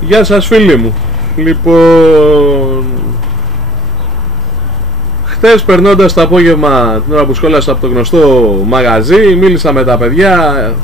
Γεια σας φίλοι μου. Λοιπόν Χτες περνώντας το απόγευμα την ώρα που σκόλασα από το γνωστό μαγαζί Μίλησα με τα παιδιά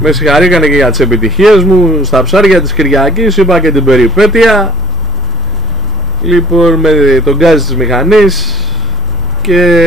Με συγχαρήκανε και για τις επιτυχίες μου Στα ψάρια της Κυριακής είπα και την περιπέτεια. Λοιπόν με τον γκάζι της μηχανής Και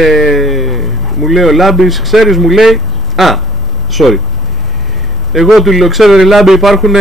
μου λέει ο Λάμπης Ξέρεις μου λέει Α, sorry εγώ του λέω ξέρω ρε Λάμπη υπάρχουν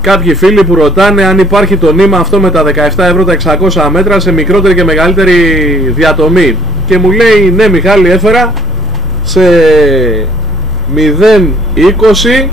κάποιοι φίλοι που ρωτάνε αν υπάρχει το νήμα αυτό με τα 17 ευρώ τα 600 μέτρα σε μικρότερη και μεγαλύτερη διατομή και μου λέει ναι Μιχάλη έφερα σε 0,20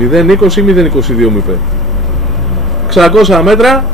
0,20 ή 0,22 μου είπε. 600 μέτρα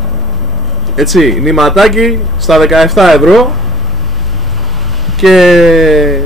έτσι νηματάκι στα 17 ευρώ και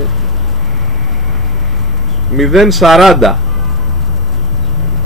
0,40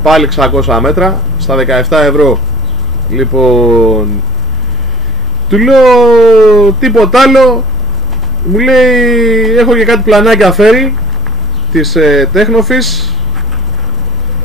πάλι 600 μέτρα στα 17 ευρώ. Λοιπόν του λέω τίποτα άλλο. Μου λέει έχω και κάτι πλανάκια φέρει της ε, Τέχνοφης.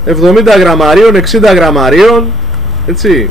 70 γραμμαρίων 60 γραμμαρίων έτσι.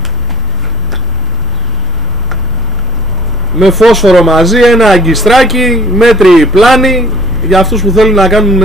Με φόσφορο μαζί ένα αγκιστράκι μέτρη πλάνη. Για αυτούς που θέλουν να κάνουν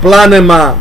πλάνεμα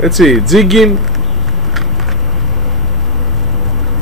έτσι τζίγκιν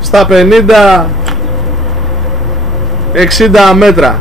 στα 50 60 μέτρα.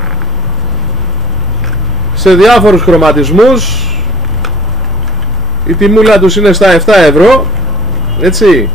Σε διάφορους χρωματισμούς η τιμούλα τους είναι στα 7 ευρώ έτσι.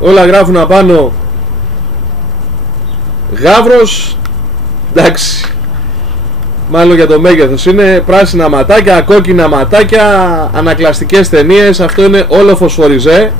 Όλα γράφουν απάνω. Γάβρος εντάξει μάλλον για το μέγεθος. Είναι πράσινα ματάκια, κόκκινα ματάκια ανακλαστικές ταινίες. Αυτό είναι όλο φωσφοριζέ.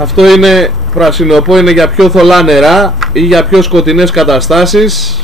Αυτό είναι πρασινοπό είναι για πιο θολά νερά ή για πιο σκοτεινές καταστάσεις.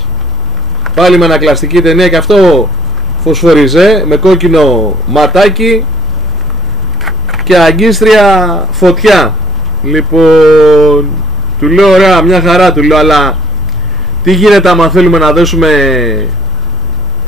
Πάλι με ανακλαστική ταινία και αυτό φωσφοριζέ με κόκκινο ματάκι και αγκίστρια φωτιά. Λοιπόν του λέω ωραία μια χαρά του λέω αλλά τι γίνεται άμα θέλουμε να δώσουμε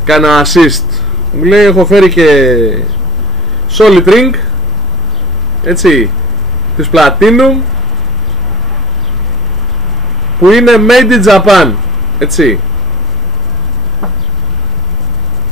κανένα assist; Μου λέει έχω φέρει και solid ring έτσι της Platinum που είναι made in Japan έτσι.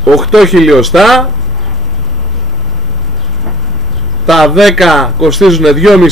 8 χιλιοστά. Τα 10 κοστίζουν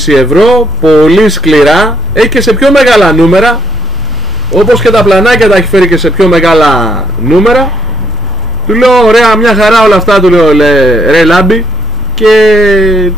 2,5 ευρώ πολύ σκληρά. Έχει και σε πιο μεγάλα νούμερα όπως και τα πλανάκια τα έχει φέρει και σε πιο μεγάλα νούμερα. Του λέω ωραία μια χαρά όλα αυτά του λέω ρε λάμπη και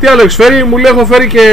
τι άλλο έχεις φέρει μου λέει έχω φέρει και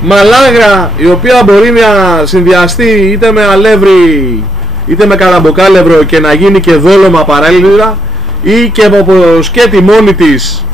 μαλάγρα η οποία μπορεί να συνδυαστεί είτε με αλεύρι είτε με καραμποκάλευρο και να γίνει και δόλωμα παράλληλα ή και από σκέτη μόνη της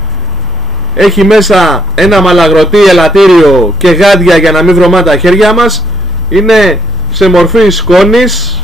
έχει μέσα ένα μαλαγρωτή ελαττήριο και γάντια για να μην βρωμά τα χέρια μας. Είναι σε μορφή σκόνης.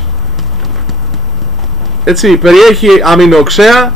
Έτσι περιέχει αμινοξέα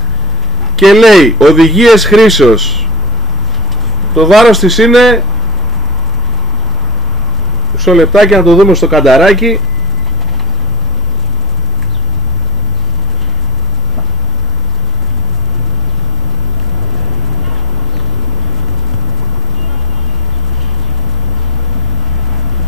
και λέει οδηγίες χρήσεως το βάρος της είναι μισό λεπτάκι να το δούμε στο κανταράκι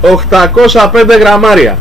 805 γραμμάρια.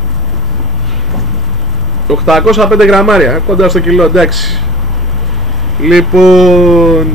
805 γραμμάρια κοντά στο κιλό εντάξει. Λοιπόν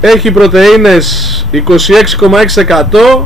έχει πρωτεΐνες 26,6%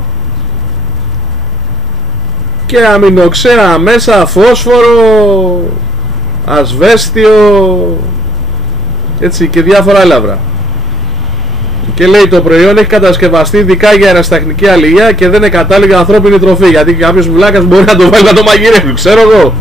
και αμινοξέα μέσα φόσφορο ασβέστιο έτσι και διάφορα έλαβρα και λέει το προϊόν έχει κατασκευαστεί ειδικά για αερασταχνική αλληλεία και δεν είναι κατάλληλο για ανθρώπινη τροφή. Γιατί κάποιος βλάκας μπορεί να το βάλει να το μαγειρεύει. Ξέρω εγώ.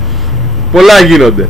Πολλά γίνονται.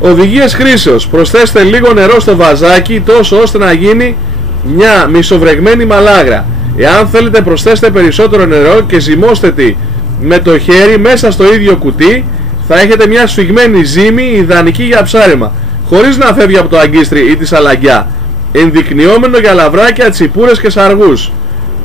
Οδηγίες χρήσεως. Προσθέστε λίγο νερό στο βαζάκι τόσο ώστε να γίνει μια μισοβρεγμένη μαλάγρα. Εάν θέλετε προσθέστε περισσότερο νερό και ζυμώστε τη με το χέρι μέσα στο ίδιο κουτί θα έχετε μια σφιγμένη ζύμη ιδανική για ψάρεμα χωρίς να φεύγει από το αγκίστρι ή τη σαλαγκιά ενδεικνυόμενο για λαβράκια, τσιπούρες και σαργούς.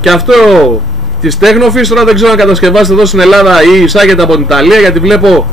Και αυτό της τέχνοφης τώρα δεν ξέρω αν κατασκευάζεται εδώ στην Ελλάδα ή εισάγεται από την Ιταλία γιατί βλέπω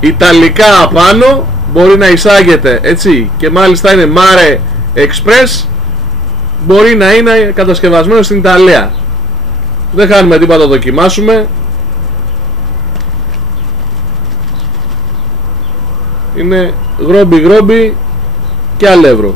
Ιταλικά απάνω μπορεί να εισάγεται έτσι και μάλιστα είναι Mare Express μπορεί να είναι κατασκευασμένο στην Ιταλία. Δεν χάνουμε τίποτα το δοκιμάσουμε. Είναι γρόμπι γρόμπι και αλεύρο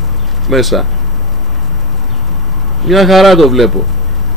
μέσα. Μια χαρά το βλέπω.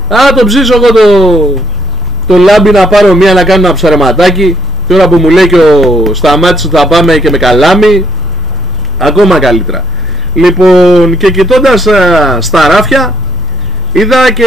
Α το ψήσω εγώ το το λάμπι να πάρω μία να κάνω ένα ψαρεματάκι. Τώρα που μου λέει και ο Σταμάτης ότι θα πάμε και με καλάμι ακόμα καλύτερα. Λοιπόν και κοιτώντας στα ράφια είδα και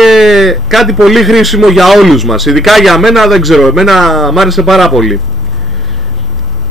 κάτι πολύ χρήσιμο για όλους μας. Ειδικά για μένα δεν ξέρω εμένα μ' άρεσε πάρα πολύ.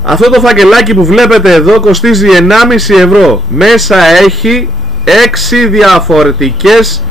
Αυτό το φακελάκι που βλέπετε εδώ κοστίζει 1,5 ευρώ. Μέσα έχει 6 διαφορετικές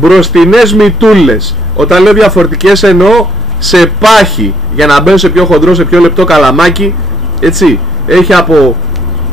μπροστινές μητούλες. Όταν λέω διαφορετικές εννοώ σε πάχη. Για να μπαίνω σε πιο χοντρό, σε πιο λεπτό καλαμάκι έτσι. Έχει από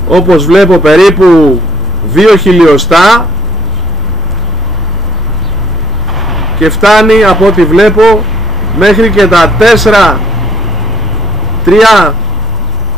όπως βλέπω περίπου 2 χιλιοστά και φτάνει από ό,τι βλέπω μέχρι και τα 4 3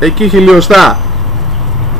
εκεί χιλιοστά.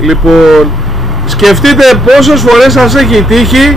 Λοιπόν σκεφτείτε πόσες φορές σας έχει τύχει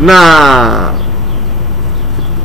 να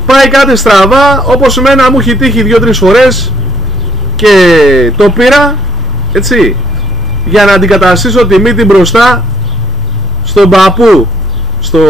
πάει κάτι στραβά όπως εμένα μου έχει τύχει 2-3 φορές και το πήρα έτσι για να αντικαταστήσω τη μύτη μπροστά στον παππού στο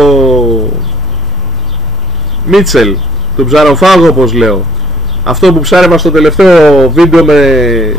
Μίτσελ τον ψαροφάγο όπως λέω. Αυτό που ψάρευα στο τελευταίο βίντεο με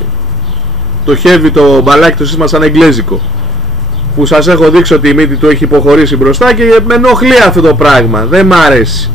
το χέβι το μπαλάκι το σύστημα σαν εγγλέζικο που σας έχω δείξει ότι η μύτη του έχει υποχωρήσει μπροστά και με ενοχλεί αυτό το πράγμα δεν μ' αρέσει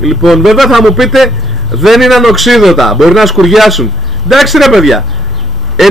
Λοιπόν, βέβαια θα μου πείτε δεν είναι ανοξίδωτα, μπορεί να σκουριάσουν. Εντάξει ρε παιδιά, 1,5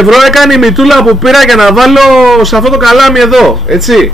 ευρώ έκανε η μητούλα που πήρα για να βάλω σε αυτό το καλάμι εδώ, έτσι.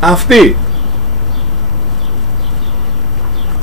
Αυτή.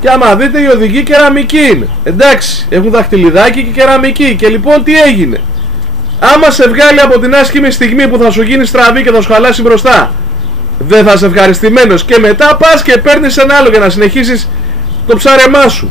Και άμα δείτε η οδηγή κεραμική είναι. Εντάξει, έχουν δαχτυλιδάκι και κεραμική. Και λοιπόν τι έγινε; Άμα σε βγάλει από την άσχημη στιγμή που θα σου γίνει στραβή και θα σου χαλάσει μπροστά δεν θα είσαι ευχαριστημένος. Και μετά πας και παίρνεις ένα άλλο για να συνεχίσεις το ψάρεμά σου.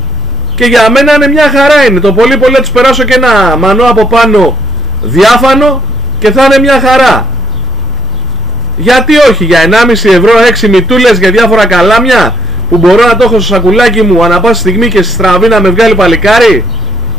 Και για μένα είναι μια χαρά είναι. Το πολύ πολύ τους περάσω και ένα μανό από πάνω διάφανο και θα είναι μια χαρά. Γιατί όχι για 1,5 ευρώ 6 μητούλες για διάφορα καλάμια που μπορώ να το έχω στο σακουλάκι μου ανά πάση στιγμή και στη στραβή να με βγάλει παλικάρι.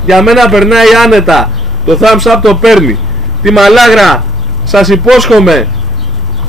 Για μένα περνάει άνετα το thumbs up το παίρνει. Τη μαλάγρα σας υπόσχομαι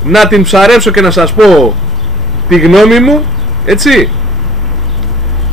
να την ψαρέψω και να σας πω τη γνώμη μου έτσι.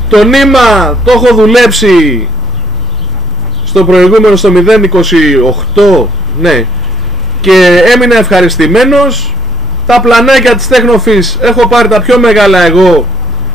Το νήμα το έχω δουλέψει στο προηγούμενο στο 028 ναι. Και έμεινα ευχαριστημένος. Τα πλανάκια της Τέχνοφης έχω πάρει τα πιο μεγάλα εγώ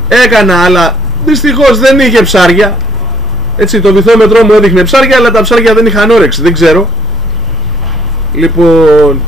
έκανα αλλά δυστυχώς δεν είχε ψάρια έτσι το βυθόμετρό μου έδειχνε ψάρια αλλά τα ψάρια δεν είχαν όρεξη δεν ξέρω. Λοιπόν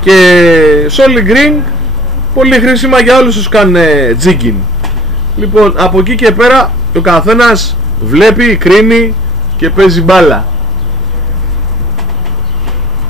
και Solid Green πολύ χρήσιμα για όλους τους κάνουν jigging λοιπόν από εκεί και πέρα ο καθένας βλέπει, κρίνει και παίζει μπάλα.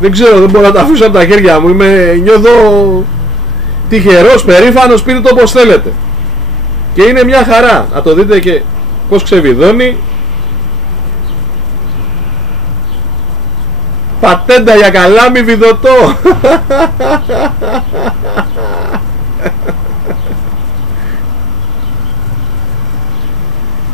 Δεν ξέρω δεν μπορώ να τα αφήσω από τα χέρια μου. Είμαι, νιώθω τυχερός, περήφανος πείτε το πως θέλετε. Και είναι μια χαρά. Να το δείτε και πως ξεβιδώνει Πατέντα για καλάμι βιδωτό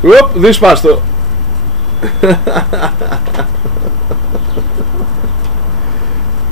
Ουπ, δίσπαστο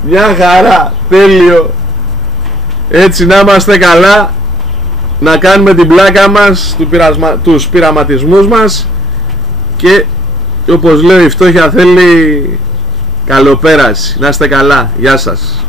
Μια χαρά, τέλειο. Έτσι να είμαστε καλά Να κάνουμε την πλάκα μας του πειρασμα... Τους πειραματισμούς μας Και όπως λέω η φτώχεια θέλει καλοπέραση. Να είστε καλά. Γεια σας.